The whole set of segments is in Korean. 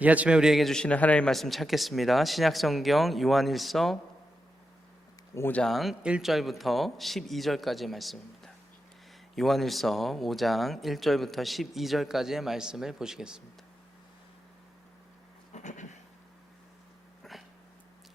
이 아침에 우리에게 주시는 하나님 말씀 찾겠습니다. 신약성경 요한일서 5장 1절부터 12절까지의 말씀입니다. 요한일서 5장 1절부터 12절까지의 말씀을 보시겠습니다.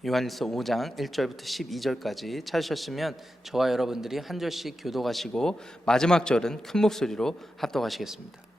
요한일서 5장 1절부터 12절까지 찾으셨으면 저와 여러분들이 한 절씩 교독하시고 마지막 절은 큰 목소리로 합독하시겠습니다.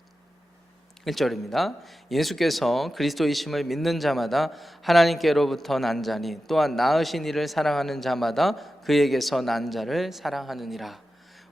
1절입니다. 예수께서 그리스도이심을 믿는 자마다 하나님께로부터 난 자니 또한 나으신 이를 사랑하는 자마다 그에게서 난 자를 사랑하느니라.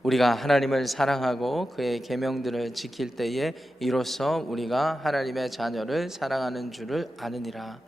우리가 하나님을 사랑하고 그의 계명들을 지킬 때에 이로써 우리가 하나님의 자녀를 사랑하는 줄을 아느니라.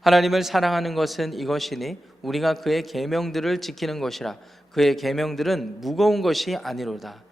하나님을 사랑하는 것은 이것이니 우리가 그의 계명들을 지키는 것이라. 그의 계명들은 무거운 것이 아니로다.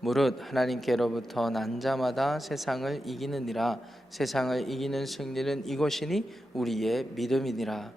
무릇 하나님께로부터 난 자마다 세상을 이기느니라. 세상을 이기는 승리는 이것이니 우리의 믿음이니라.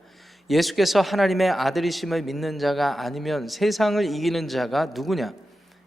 예수께서 하나님의 아들이심을 믿는 자가 아니면 세상을 이기는 자가 누구냐?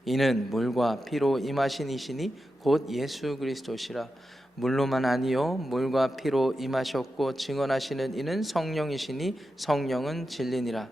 이는 물과 피로 임하신 이시니 곧 예수 그리스도시라. 물로만 아니요 물과 피로 임하셨고 증언하시는 이는 성령이시니 성령은 진리니라.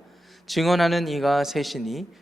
증언하는 이가 셋이니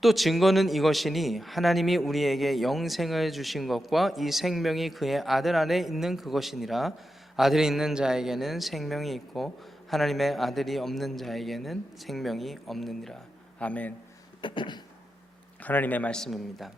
또 증거는 이것이니 하나님이 우리에게 영생을 주신 것과 이 생명이 그의 아들 안에 있는 그것이니라. 아들이 있는 자에게는 생명이 있고 하나님의 아들이 없는 자에게는 생명이 없느니라. 아멘. 하나님의 말씀입니다.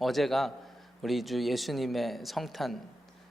어제가 우리 주 예수님의 성탄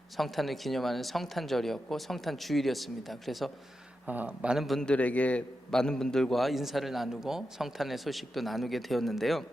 성탄을 기념하는 성탄절이었고 성탄 주일이었습니다. 그래서 어, 많은 분들에게 많은 분들과 인사를 나누고 성탄의 소식도 나누게 되었는데요.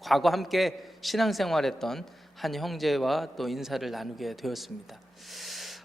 과거 함께 신앙생활했던 한 형제와 또 인사를 나누게 되었습니다.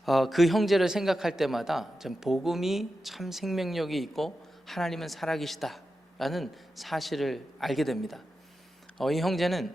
어, 그 형제를 생각할 때마다 좀 복음이 참 생명력이 있고 하나님은 살아계시다라는 사실을 알게 됩니다. 어, 이 형제는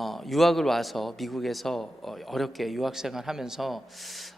어, 유학을 와서 미국에서 어, 어렵게 유학 생활하면서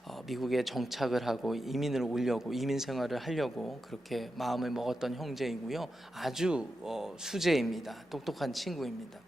어, 미국에 정착을 하고 이민을 오려고 이민 생활을 하려고 그렇게 마음을 먹었던 형제이고요. 아주 어, 수제입니다. 똑똑한 친구입니다.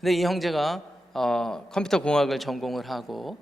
근데 이 형제가 어, 컴퓨터 공학을 전공을 하고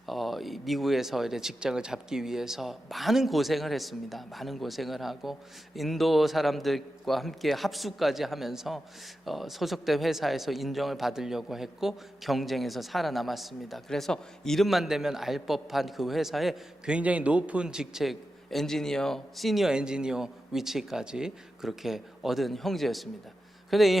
어, 미국에서 이제 직장을 잡기 위해서 많은 고생을 했습니다. 많은 고생을 하고 인도 사람들과 함께 합수까지 하면서 어, 소속된 회사에서 인정을 받으려고 했고 경쟁에서 살아남았습니다. 그래서 이름만 되면 알 법한 그 회사에 굉장히 높은 직책 엔지니어, 시니어 엔지니어 위치까지 그렇게 얻은 형제였습니다. 그런데 이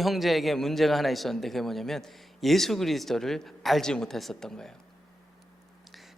형제에게 문제가 하나 있었는데 그게 뭐냐면 예수 그리스도를 알지 못했었던 거예요.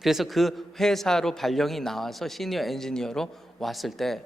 그래서 그 회사로 발령이 나와서 시니어 엔지니어로 왔을 때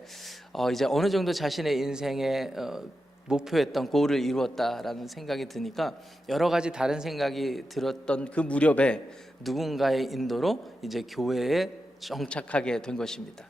어, 이제 어느 정도 자신의 인생에 어, 목표했던 고를 이루었다라는 생각이 드니까 여러 가지 다른 생각이 들었던 그 무렵에 누군가의 인도로 이제 교회에 정착하게 된 것입니다.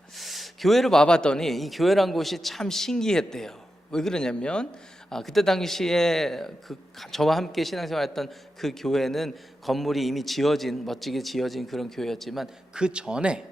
교회를 와봤더니 이 교회란 곳이 참 신기했대요. 왜 그러냐면 아, 그때 당시에 그 저와 함께 신앙생활했던 그 교회는 건물이 이미 지어진 멋지게 지어진 그런 교회였지만 그 전에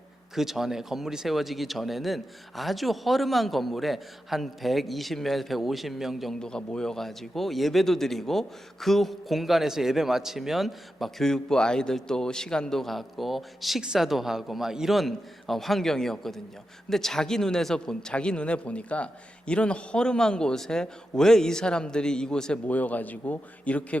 그 전에 건물이 세워지기 전에는 아주 허름한 건물에 한 120명, 150명 정도가 모여가지고 예배도 드리고 그 공간에서 예배 마치면 막 교육부 아이들 또 시간도 갖고 식사도 하고 막 이런 어, 환경이었거든요. 근데 자기 눈에서 본 자기 눈에 보니까 이런 허름한 곳에 왜 이 사람들이 이곳에 모여가지고 이렇게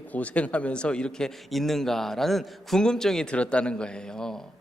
고생하면서 이렇게 있는가라는 궁금증이 들었다는 거예요.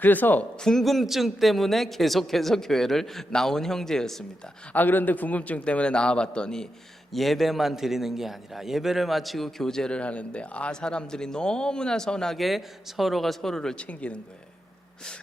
그래서 궁금증 때문에 계속해서 교회를 나온 형제였습니다. 아 그런데 궁금증 때문에 나와봤더니 예배만 드리는 게 아니라 예배를 마치고 교제를 하는데 아 사람들이 너무나 선하게 서로가 서로를 챙기는 거예요.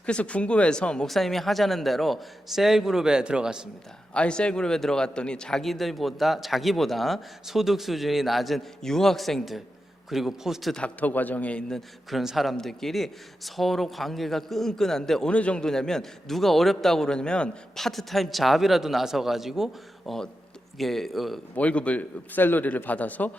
그래서 궁금해서 목사님이 하자는 대로 셀 그룹에 들어갔습니다. 아이 셀 그룹에 들어갔더니 자기들보다 자기보다 소득 수준이 낮은 유학생들 그리고 포스트 닥터 과정에 있는 그런 사람들끼리 서로 관계가 끈끈한데 어느 정도냐면 누가 어렵다고 그러냐면 파트타임 잡이라도 나서 가지고 어 이게 어, 월급을 셀러리를 받아서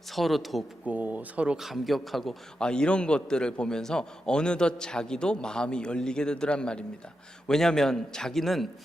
서로 돕고 서로 감격하고 아 이런 것들을 보면서 어느덧 자기도 마음이 열리게 되더란 말입니다. 왜냐하면 자기는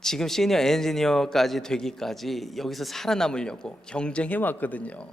지금 시니어 엔지니어까지 되기까지 여기서 살아남으려고 경쟁해 왔거든요.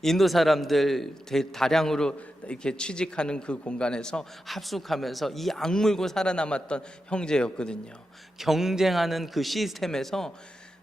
인도 사람들 대- 다량으로 이렇게 취직하는 그 공간에서 합숙하면서 이 악물고 살아남았던 형제였거든요. 경쟁하는 그 시스템에서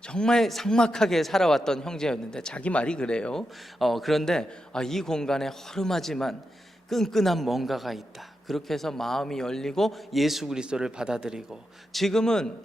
정말 삭막하게 살아왔던 형제였는데 자기 말이 그래요. 어, 그런데 아, 이 공간에 허름하지만 끈끈한 뭔가가 있다. 그렇게 해서 마음이 열리고 예수 그리스도를 받아들이고 지금은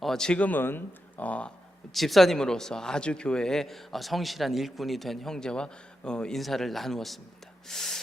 어, 지금은 어, 집사님으로서 아주 교회에 어, 성실한 일꾼이 된 형제와 어, 인사를 나누었습니다.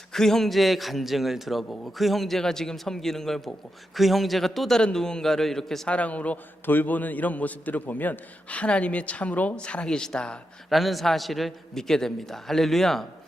그 형제의 간증을 들어보고 그 형제가 지금 섬기는 걸 보고 그 형제가 또 다른 누군가를 이렇게 사랑으로 돌보는 이런 모습들을 보면 하나님이 참으로 살아계시다라는 사실을 믿게 됩니다. 할렐루야.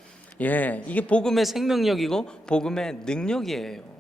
예, 이게 복음의 생명력이고 복음의 능력이에요.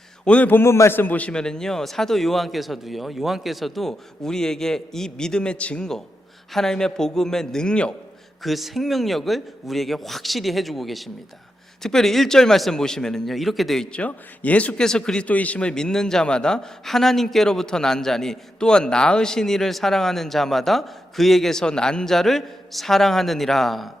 오늘 본문 말씀 보시면은요 사도 요한께서도요 요한께서도 우리에게 이 믿음의 증거 하나님의 복음의 능력 그 생명력을 우리에게 확실히 해주고 계십니다. 특별히 1절 말씀 보시면은요 이렇게 되어 있죠. 예수께서 그리스도이심을 믿는 자마다 하나님께로부터 난 자니 또한 나으신 이를 사랑하는 자마다 그에게서 난 자를 사랑하느니라.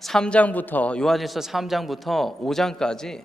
3장부터 요한일서 3장부터 5장까지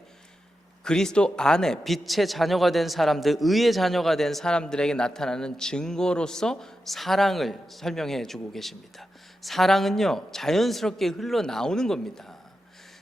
그리스도 안에 빛의 자녀가 된 사람들, 의의 자녀가 된 사람들에게 나타나는 증거로서 사랑을 설명해 주고 계십니다. 사랑은요, 자연스럽게 흘러나오는 겁니다.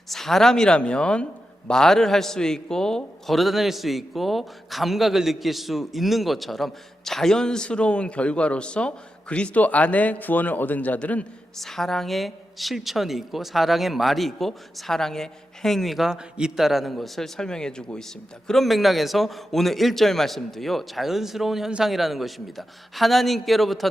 사람이라면 말을 할 수 있고 걸어다닐 수 있고 감각을 느낄 수 있는 것처럼 자연스러운 결과로서 그리스도 안에 구원을 얻은 자들은 사랑의 실천이 있고 사랑의 말이 있고 사랑의 행위가 있다라는 것을 설명해 주고 있습니다. 그런 맥락에서 오늘 1절 말씀도요. 자연스러운 현상이라는 것입니다. 하나님께로부터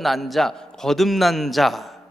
난 자, 거듭난 자.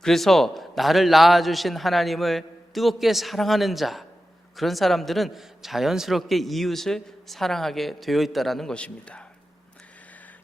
그래서 나를 낳아 주신 하나님을 뜨겁게 사랑하는 자. 그런 사람들은 자연스럽게 이웃을 사랑하게 되어 있다라는 것입니다.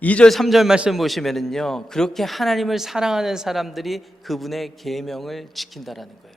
2절 3절 말씀 보시면은요. 그렇게 하나님을 사랑하는 사람들이 그분의 계명을 지킨다라는 거예요.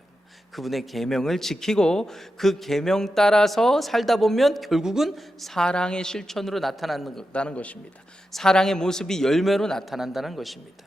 그분의 계명을 지키고 그 계명 따라서 살다 보면 결국은 사랑의 실천으로 나타난다는 것입니다. 사랑의 모습이 열매로 나타난다는 것입니다.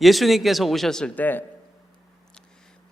예수님께서 오셨을 때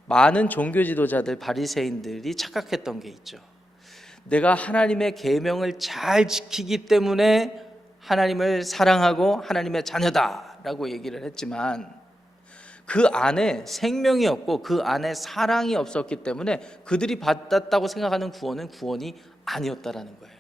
많은 종교 지도자들 바리새인들이 착각했던 게 있죠. 내가 하나님의 계명을 잘 지키기 때문에 하나님을 사랑하고 하나님의 자녀다라고 얘기를 했지만 그 안에 생명이 없고 그 안에 사랑이 없었기 때문에 그들이 받았다고 생각하는 구원은 구원이 아니었다라는 거예요.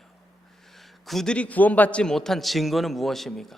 그들이 구원받지 못한 증거는 무엇입니까?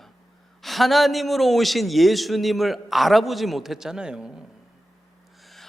하나님으로 오신 예수님을 알아보지 못했잖아요.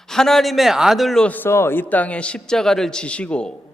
하나님의 아들로서 이 땅에 십자가를 지시고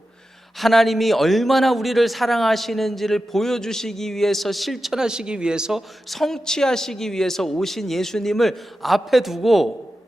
하나님이 얼마나 우리를 사랑하시는지를 보여주시기 위해서 실천하시기 위해서 성취하시기 위해서 오신 예수님을 앞에 두고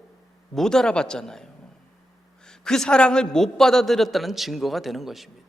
못 알아봤잖아요. 그 사랑을 못 받아들였다는 증거가 되는 것입니다.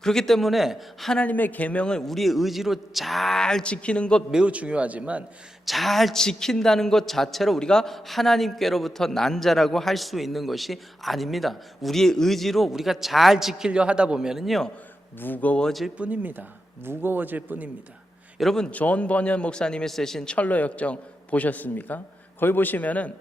그렇기 때문에 하나님의 계명을 우리의 의지로 잘 지키는 것 매우 중요하지만 잘 지킨다는 것 자체로 우리가 하나님께로부터 난 자라고 할 수 있는 것이 아닙니다. 우리의 의지로 우리가 잘 지키려 하다 보면은요 무거워질 뿐입니다. 무거워질 뿐입니다. 여러분 존 버년 목사님이 쓰신 철로 역정 보셨습니까? 거기 보시면은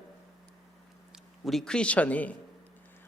우리 크리스천이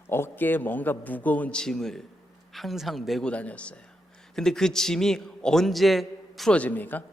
어깨에 뭔가 무거운 짐을 항상 메고 다녔어요. 근데 그 짐이 언제 풀어집니까?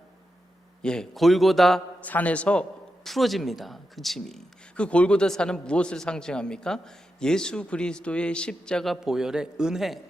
예, 골고다 산에서 풀어집니다. 그 짐이. 그 골고다 산은 무엇을 상징합니까? 예수 그리스도의 십자가 보혈의 은혜.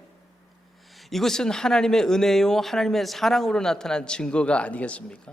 이것은 하나님의 은혜요, 하나님의 사랑으로 나타난 증거가 아니겠습니까?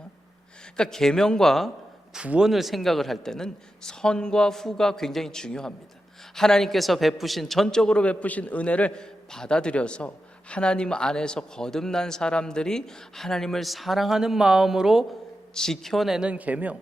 그러니까 계명과 구원을 생각을 할 때는 선과 후가 굉장히 중요합니다. 하나님께서 베푸신 전적으로 베푸신 은혜를 받아들여서 하나님 안에서 거듭난 사람들이 하나님을 사랑하는 마음으로 지켜내는 계명.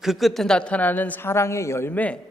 그 끝에 나타나는 사랑의 열매.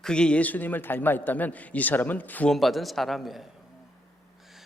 그게 예수님을 닮아 있다면 이 사람은 구원받은 사람이에요.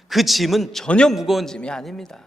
그 짐은 전혀 무거운 짐이 아닙니다.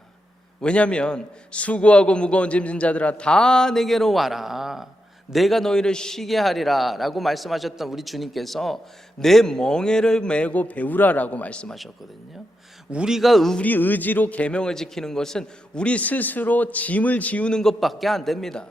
왜냐하면 수고하고 무거운 짐진 자들아 다 내게로 와라. 내가 너희를 쉬게 하리라 라고 말씀하셨던 우리 주님께서 내 멍에를 메고 배우라라고 말씀하셨거든요. 우리가 우리 의지로 계명을 지키는 것은 우리 스스로 짐을 지우는 것밖에 안 됩니다.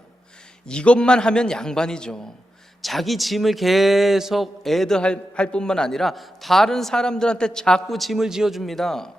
이것만 하면 양반이죠. 자기 짐을 계속 애드할 할 뿐만 아니라 다른 사람들한테 자꾸 짐을 지어줍니다.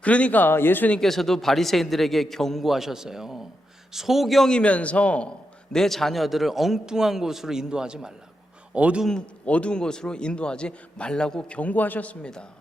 그러니까 예수님께서도 바리새인들에게 경고하셨어요. 소경이면서 내 자녀들을 엉뚱한 곳으로 인도하지 말라고. 어두운 어두운 곳으로 인도하지 말라고 경고하셨습니다.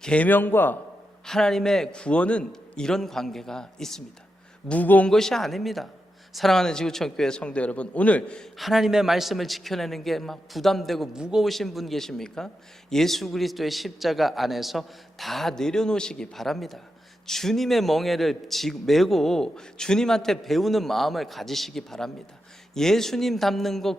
계명과 하나님의 구원은 이런 관계가 있습니다. 무거운 것이 아닙니다. 사랑하는 지구촌 교회 성도 여러분, 오늘 하나님의 말씀을 지켜내는 게 막 부담되고 무거우신 분 계십니까? 예수 그리스도의 십자가 안에서 다 내려놓으시기 바랍니다. 주님의 멍에를 지- 메고 주님한테 배우는 마음을 가지시기 바랍니다. 예수님 닮는 거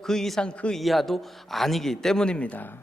그 이상 그 이하도 아니기 때문입니다.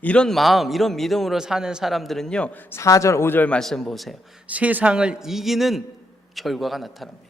이런 마음, 이런 믿음으로 사는 사람들은요, 4절, 5절 말씀 보세요. 세상을 이기는 결과가 나타납니다.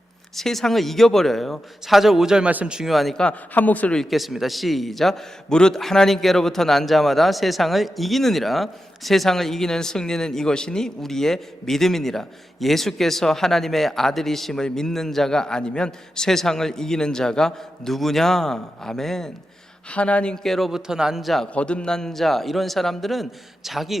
세상을 이겨버려요. 4절, 5절 말씀 중요하니까 한 목소리로 읽겠습니다. 시작. 무릇 하나님께로부터 난 자마다 세상을 이기느니라. 세상을 이기는 승리는 이것이니 우리의 믿음이니라. 예수께서 하나님의 아들이심을 믿는 자가 아니면 세상을 이기는 자가 누구냐? 아멘. 하나님께로부터 난 자, 거듭난 자 이런 사람들은 자기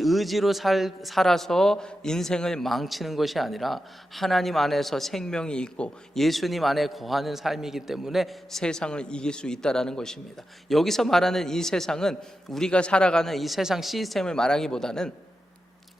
의지로 살, 살아서 인생을 망치는 것이 아니라 하나님 안에서 생명이 있고 예수님 안에 거하는 삶이기 때문에 세상을 이길 수 있다라는 것입니다. 여기서 말하는 이 세상은 우리가 살아가는 이 세상 시스템을 말하기보다는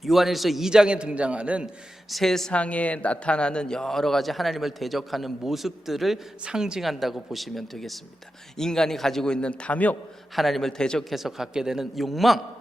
요한일서 2장에 등장하는 세상에 나타나는 여러 가지 하나님을 대적하는 모습들을 상징한다고 보시면 되겠습니다. 인간이 가지고 있는 탐욕, 하나님을 대적해서 갖게 되는 욕망,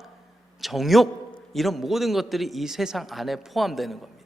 정욕 이런 모든 것들이 이 세상 안에 포함되는 겁니다.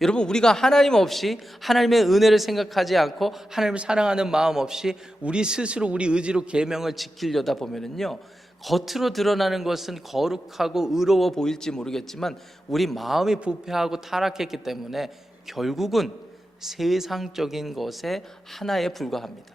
여러분 우리가 하나님 없이 하나님의 은혜를 생각하지 않고 하나님을 사랑하는 마음 없이 우리 스스로 우리 의지로 계명을 지키려다 보면은요. 겉으로 드러나는 것은 거룩하고 의로워 보일지 모르겠지만 우리 마음이 부패하고 타락했기 때문에 결국은 세상적인 것에 하나에 불과합니다.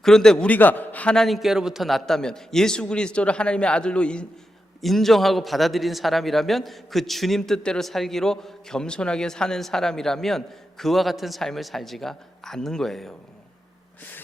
그런데 우리가 하나님께로부터 났다면 예수 그리스도를 하나님의 아들로 인- 인정하고 받아들인 사람이라면 그 주님 뜻대로 살기로 겸손하게 사는 사람이라면 그와 같은 삶을 살지가 않는 거예요.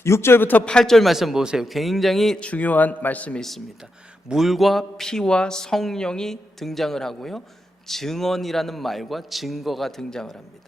6절부터 8절 말씀 보세요. 굉장히 중요한 말씀이 있습니다. 물과 피와 성령이 등장을 하고요. 증언이라는 말과 증거가 등장을 합니다.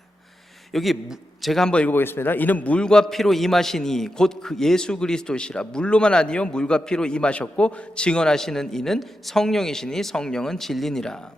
여기 무- 제가 한번 읽어보겠습니다. 이는 물과 피로 임하시니 곧 그 예수 그리스도시라 물로만 아니요 물과 피로 임하셨고 증언하시는 이는 성령이시니 성령은 진리니라.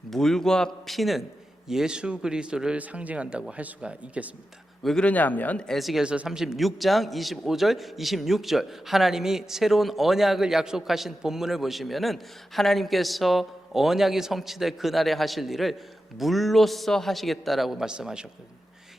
물과 피는 예수 그리스도를 상징한다고 할 수가 있겠습니다. 왜 그러냐 하면 에스겔서 36장 25절 26절 하나님이 새로운 언약을 약속하신 본문을 보시면은 하나님께서 언약이 성취될 그날에 하실 일을 물로써 하시겠다라고 말씀하셨거든요.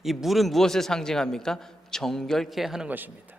이 물은 무엇을 상징합니까? 정결케 하는 것입니다.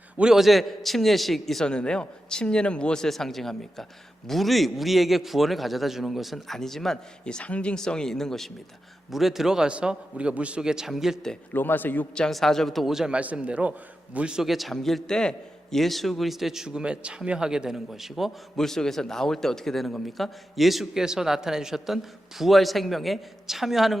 우리 어제 침례식 있었는데요. 침례는 무엇을 상징합니까? 물이 우리에게 구원을 가져다 주는 것은 아니지만 이 상징성이 있는 것입니다. 물에 들어가서 우리가 물 속에 잠길 때 로마서 6장 4절부터 5절 말씀대로 물 속에 잠길 때 예수 그리스도의 죽음에 참여하게 되는 것이고 물 속에서 나올 때 어떻게 되는 겁니까? 예수께서 나타내 주셨던 부활 생명에 참여하는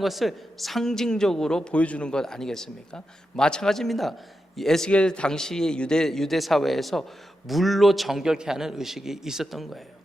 것을 상징적으로 보여주는 것 아니겠습니까? 마찬가지입니다. 이 에스겔 당시의 유대 유대 사회에서 물로 정결케 하는 의식이 있었던 거예요.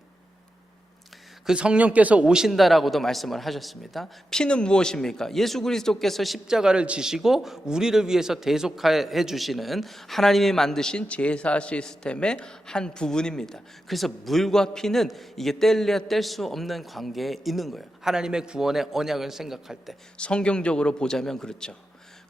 그 성령께서 오신다라고도 말씀을 하셨습니다. 피는 무엇입니까? 예수 그리스도께서 십자가를 지시고 우리를 위해서 대속해 주시는 하나님이 만드신 제사 시스템의 한 부분입니다. 그래서 물과 피는 이게 뗄래야 뗄 수 없는 관계에 있는 거예요. 하나님의 구원의 언약을 생각할 때 성경적으로 보자면 그렇죠.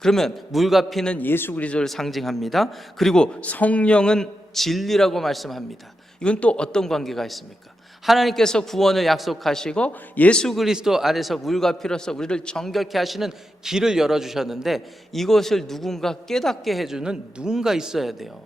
그러면 물과 피는 예수 그리스도를 상징합니다. 그리고 성령은 진리라고 말씀합니다. 이건 또 어떤 관계가 있습니까? 하나님께서 구원을 약속하시고 예수 그리스도 안에서 물과 피로서 우리를 정결케 하시는 길을 열어 주셨는데 이것을 누군가 깨닫게 해 주는 누군가 있어야 돼요.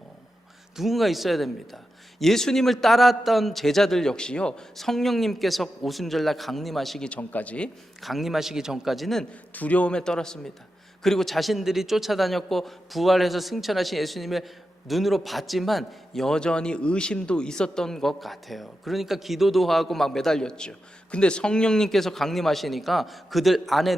누군가 있어야 됩니다. 예수님을 따랐던 제자들 역시요 성령님께서 오순절날 강림하시기 전까지 강림하시기 전까지는 두려움에 떨었습니다. 그리고 자신들이 쫓아다녔고 부활해서 승천하신 예수님을 눈으로 봤지만 여전히 의심도 있었던 것 같아요. 그러니까 기도도 하고 막 매달렸죠. 근데 성령님께서 강림하시니까 그들 안에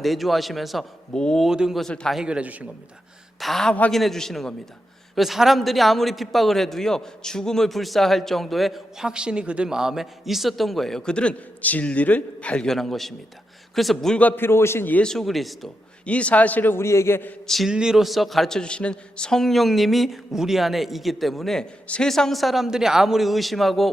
내주하시면서 모든 것을 다 해결해 주신 겁니다. 다 확인해 주시는 겁니다. 그래서 사람들이 아무리 핍박을 해도요 죽음을 불사할 정도의 확신이 그들 마음에 있었던 거예요. 그들은 진리를 발견한 것입니다. 그래서 물과 피로 오신 예수 그리스도 이 사실을 우리에게 진리로서 가르쳐 주시는 성령님이 우리 안에 있기 때문에 세상 사람들이 아무리 의심하고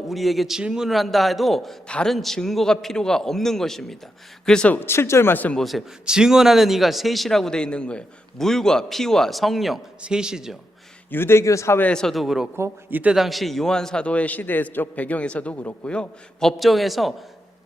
우리에게 질문을 한다 해도 다른 증거가 필요가 없는 것입니다. 그래서 7절 말씀 보세요. 증언하는 이가 셋이라고 되어 있는 거예요. 물과 피와 성령 셋이죠. 유대교 사회에서도 그렇고 이때 당시 요한 사도의 시대적 배경에서도 그렇고요. 법정에서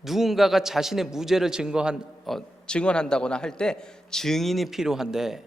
누군가가 자신의 무죄를 증거한 어, 증언한다거나 할 때 증인이 필요한데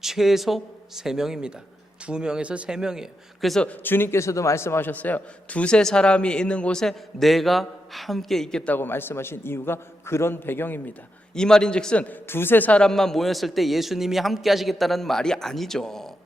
최소 세 명입니다. 두 명에서 세 명이에요. 그래서 주님께서도 말씀하셨어요. 두세 사람이 있는 곳에 내가 함께 있겠다고 말씀하신 이유가 그런 배경입니다. 이 말인즉슨 두세 사람만 모였을 때 예수님이 함께 하시겠다는 말이 아니죠.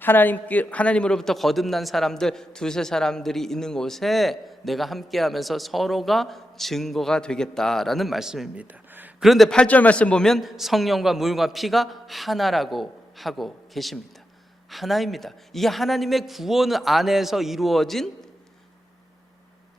하나님께 하나님으로부터 거듭난 사람들 두세 사람들이 있는 곳에 내가 함께 하면서 서로가 증거가 되겠다라는 말씀입니다. 그런데 8절 말씀 보면 성령과 물과 피가 하나라고 하고 계십니다. 하나입니다. 이게 하나님의 구원 안에서 이루어진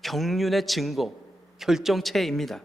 경륜의 증거, 결정체입니다.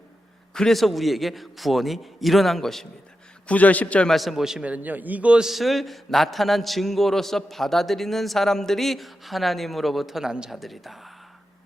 그래서 우리에게 구원이 일어난 것입니다. 9절 10절 말씀 보시면요. 이것을 나타난 증거로서 받아들이는 사람들이 하나님으로부터 난 자들이다.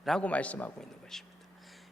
라고 말씀하고 있는 것입니다.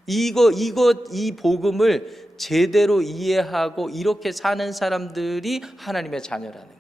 이거 이거 이 복음을 제대로 이해하고 이렇게 사는 사람들이 하나님의 자녀라는 거예요.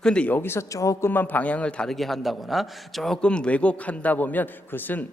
그런데 여기서 조금만 방향을 다르게 한다거나 조금 왜곡한다 보면 그것은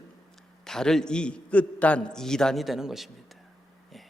다를 이 끝단 이단이 되는 것입니다. 예,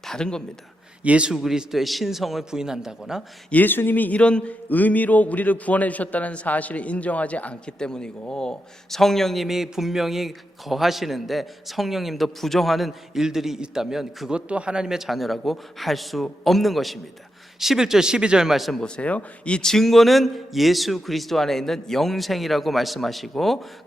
다른 겁니다. 예수 그리스도의 신성을 부인한다거나 예수님이 이런 의미로 우리를 구원해 주셨다는 사실을 인정하지 않기 때문이고 성령님이 분명히 거하시는데 성령님도 부정하는 일들이 있다면 그것도 하나님의 자녀라고 할 수 없는 것입니다. 11절 12절 말씀 보세요. 이 증거는 예수 그리스도 안에 있는 영생이라고 말씀하시고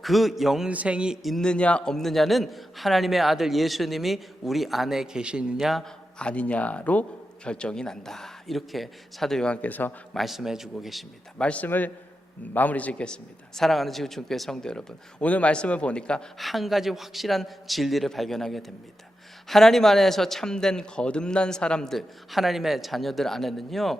그 영생이 있느냐 없느냐는 하나님의 아들 예수님이 우리 안에 계시느냐 아니냐로 결정이 난다. 이렇게 사도 요한께서 말씀해 주고 계십니다. 말씀을 마무리 짓겠습니다. 사랑하는 지구촌교회 성도 여러분, 오늘 말씀을 보니까 한 가지 확실한 진리를 발견하게 됩니다. 하나님 안에서 참된 거듭난 사람들, 하나님의 자녀들 안에는요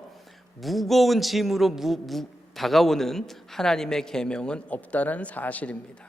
무거운 짐으로 무, 무, 다가오는 하나님의 계명은 없다는 사실입니다.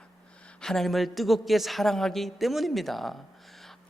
하나님을 뜨겁게 사랑하기 때문입니다.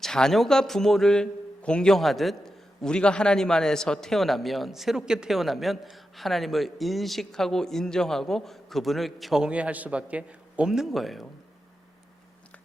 자녀가 부모를 공경하듯 우리가 하나님 안에서 태어나면 새롭게 태어나면 하나님을 인식하고 인정하고 그분을 경외할 수밖에 없는 거예요.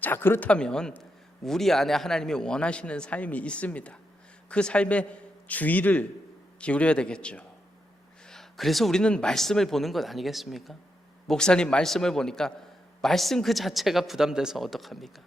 자, 그렇다면 우리 안에 하나님이 원하시는 삶이 있습니다. 그 삶에 주의를 기울여야 되겠죠. 그래서 우리는 말씀을 보는 것 아니겠습니까? 목사님 말씀을 보니까 말씀 그 자체가 부담돼서 어떡합니까?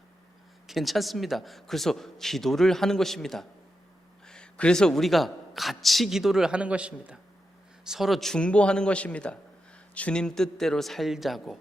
괜찮습니다. 그래서 기도를 하는 것입니다. 그래서 우리가 같이 기도를 하는 것입니다. 서로 중보하는 것입니다. 주님 뜻대로 살자고,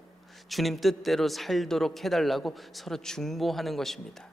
주님 뜻대로 살도록 해달라고 서로 중보하는 것입니다.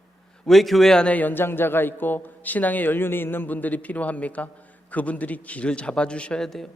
왜 교회 안에 연장자가 있고 신앙의 연륜이 있는 분들이 필요합니까? 그분들이 길을 잡아주셔야 돼요.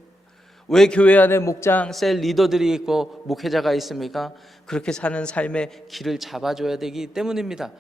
왜 교회 안에 목장, 셀 리더들이 있고 목회자가 있습니까? 그렇게 사는 삶의 길을 잡아줘야 되기 때문입니다.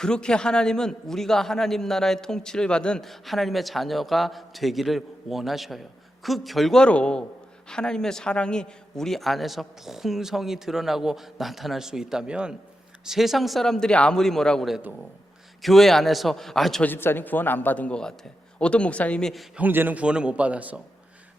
그렇게 하나님은 우리가 하나님 나라의 통치를 받은 하나님의 자녀가 되기를 원하셔요. 그 결과로 하나님의 사랑이 우리 안에서 풍성히 드러나고 나타날 수 있다면 세상 사람들이 아무리 뭐라고 그래도 교회 안에서 아 저 집사님 구원 안 받은 것 같아. 어떤 목사님이 형제는 구원을 못 받았어.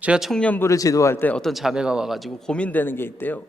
제가 청년부를 지도할 때 어떤 자매가 와가지고 고민되는 게 있대요.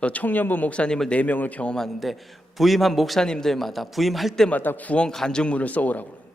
어, 청년부 목사님을 네 명을 경험하는데 부임한 목사님들마다 부임할 때마다 구원 간증문을 써오라고 그러는데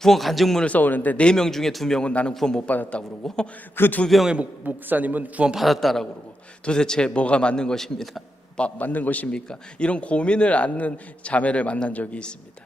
구원 간증문을 써오는데 네명 중에 두 명은 나는 구원 못 받았다고 그러고 그두 명의 목, 목사님은 구원 받았다라고 그러고 도대체 뭐가 맞는 것입니다. 마- 맞는 것입니까? 이런 고민을 안는 자매를 만난 적이 있습니다.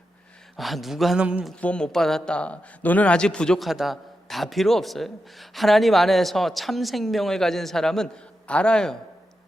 아, 누가 는 구원 못 받았다. 너는 아직 부족하다. 다 필요 없어요. 하나님 안에서 참 생명을 가진 사람은 알아요.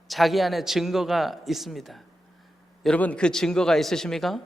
자기 안에 증거가 있습니다. 여러분 그 증거가 있으십니까?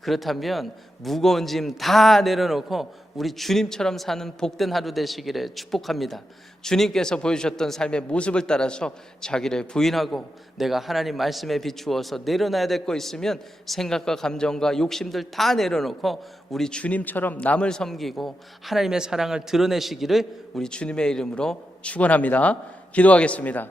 그렇다면 무거운 짐 다 내려놓고 우리 주님처럼 사는 복된 하루 되시기를 축복합니다. 주님께서 보여주셨던 삶의 모습을 따라서 자기를 부인하고 내가 하나님 말씀에 비추어서 내려놔야 될 거 있으면 생각과 감정과 욕심들 다 내려놓고 우리 주님처럼 남을 섬기고 하나님의 사랑을 드러내시기를 우리 주님의 이름으로 축원합니다. 기도하겠습니다.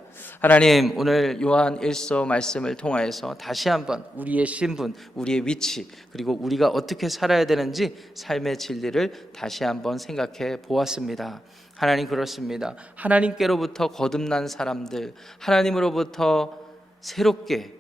하나님 오늘 요한 1서 말씀을 통하여서 다시 한번 우리의 신분, 우리의 위치, 그리고 우리가 어떻게 살아야 되는지 삶의 진리를 다시 한번 생각해 보았습니다. 하나님 그렇습니다. 하나님께로부터 거듭난 사람들, 하나님으로부터 새롭게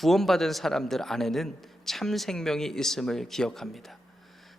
구원받은 사람들 안에는 참 생명이 있음을 기억합니다.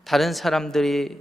다른 사람들이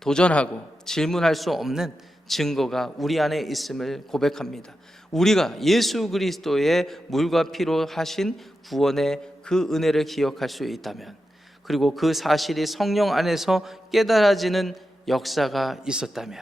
도전하고 질문할 수 없는 증거가 우리 안에 있음을 고백합니다. 우리가 예수 그리스도의 물과 피로 하신 구원의 그 은혜를 기억할 수 있다면 그리고 그 사실이 성령 안에서 깨달아지는 역사가 있었다면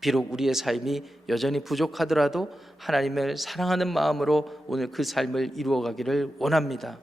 비록 우리의 삶이 여전히 부족하더라도 하나님을 사랑하는 마음으로 오늘 그 삶을 이루어가기를 원합니다.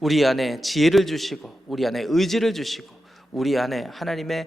우리 안에 지혜를 주시고 우리 안에 의지를 주시고 우리 안에 하나님의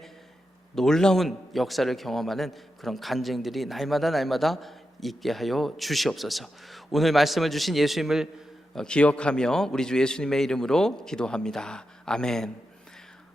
놀라운 역사를 경험하는 그런 간증들이 날마다 날마다 있게 하여 주시옵소서. 오늘 말씀을 주신 예수님을 어, 기억하며 우리 주 예수님의 이름으로 기도합니다. 아멘.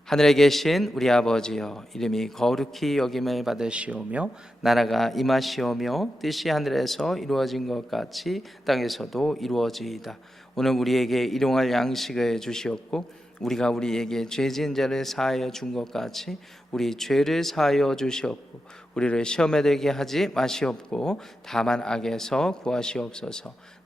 하늘에 계신 우리 아버지여 이름이 거룩히 여김을 받으시오며 나라가 임하시오며 뜻이 하늘에서 이루어진 것 같이 땅에서도 이루어지이다. 오늘 우리에게 일용할 양식을 주시옵고 우리가 우리에게 죄진 자를 사하여 준 것 같이 우리 죄를 사하여 주시옵고 우리를 시험에 들게 하지 마시옵고 다만 악에서 구하시옵소서.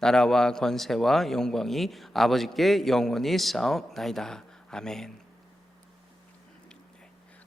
나라와 권세와 영광이 아버지께 영원히 싸움나이다. 아멘.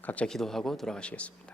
각자 기도하고 돌아가시겠습니다.